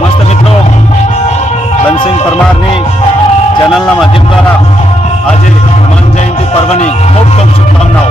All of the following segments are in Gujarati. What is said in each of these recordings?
નમસ્તે મિત્રો. બનસિંહ પરમારની ચેનલના માધ્યમ દ્વારા આજે હનુમાન જયંતિ પર્વની ખૂબ ખૂબ શુભકામનાઓ.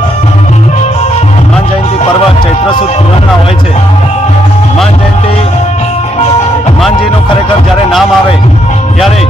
હનુમાન જયંતિ પર્વ ચૈત્ર સુદ પૂનમના હોય છે. હનુમાન જયંતિ હનુમાનજીનું ખરેખર જ્યારે નામ આવે, ત્યારે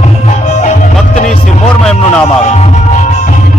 ભક્તની સિરમોરમાં એમનું નામ આવે.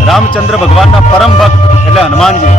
રામચંદ્ર ભગવાનના પરમ ભક્ત એટલે હનુમાનજી.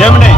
જેમને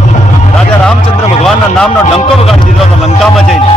રાજા રામચંદ્ર ભગવાનના નામનો ડંકો વગાડી દીધો હતો લંકામાં જઈને.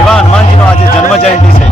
એવા હનુમાનજી જન્મ જયંતિ છે.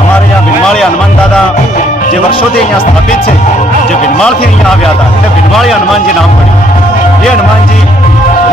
અમારે અહીંયા ભીનમાળી હનુમાન દાદા જે વર્ષોથી અહીંયા સ્થાપિત છે, જે ભીનમાળથી અહીંયા આવ્યા હતા, એટલે ભીનમાળી હનુમાનજી નામ પડ્યું. એ હનુમાનજી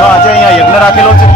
આજે અહીંયા યજ્ઞ રાખેલો છે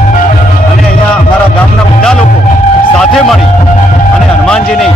અને અહીંયા અમારા ગામના બધા લોકો સાથે મળી અને હનુમાનજીની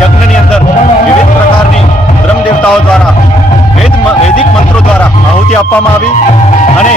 યજ્ઞની અંદર વિવિધ પ્રકારની બ્રહ્મદેવતાઓ દ્વારા, વેદ વૈદિક મંત્રો દ્વારા આહુતિ આપવામાં આવી અને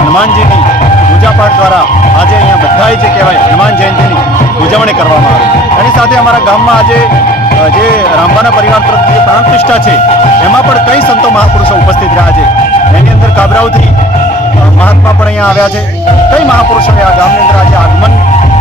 હનુમાનજીની પૂજા પાઠ દ્વારા આજે અહીંયા બધાએ જે કહેવાય હનુમાન જયંતિની અમારા ગામમાં આજે જે રામબાના પરિવાર તરફથી જે પ્રાણ પ્રતિષ્ઠા છે એમાં પણ કઈ સંતો મહાપુરુષો ઉપસ્થિત રહ્યા છે? એની અંદર કાબરાઓથી અ, મહાત્મા પણ અહીંયા આવ્યા છે. કઈ મહાપુરુષોએ આ ગામની અંદર આજે આગમન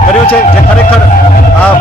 કર્યું છે જે ખરેખર આ